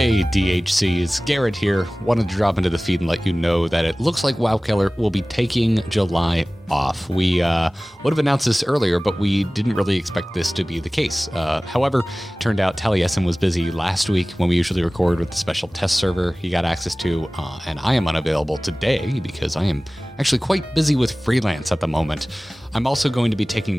DHCs. Garrett here. Wanted to drop into the feed and let you know that it looks like WoW Killer will be taking July off. We uh, would have announced this earlier, but we didn't really expect this to be the case. Uh, however, turned out Taliesin was busy last week when we usually record with the special test server he got access to, uh, and I am unavailable today because I am actually quite busy with freelance at the moment. I'm also going to be taking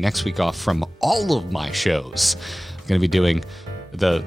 next week off from all of my shows. I'm going to be doing the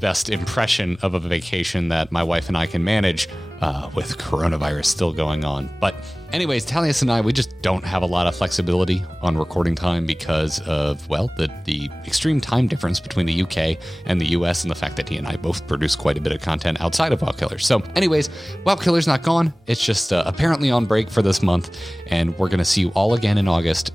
best impression of a vacation that my wife and I can manage uh, with coronavirus still going on. But, anyways, Taliesin and I, we just don't have a lot of flexibility on recording time because of, well, the, the extreme time difference between the UK and the US and the fact that he and I both produce quite a bit of content outside of WoW Killer. So, anyways, WoW Killer's not gone. It's just uh, apparently on break for this month. And we're going to see you all again in August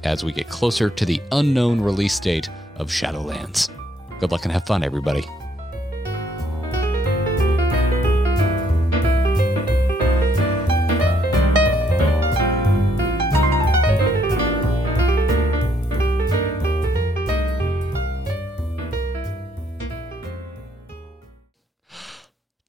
as we get closer to the unknown release date of Shadowlands. Good luck and have fun, everybody.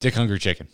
Dick Hungry Chicken.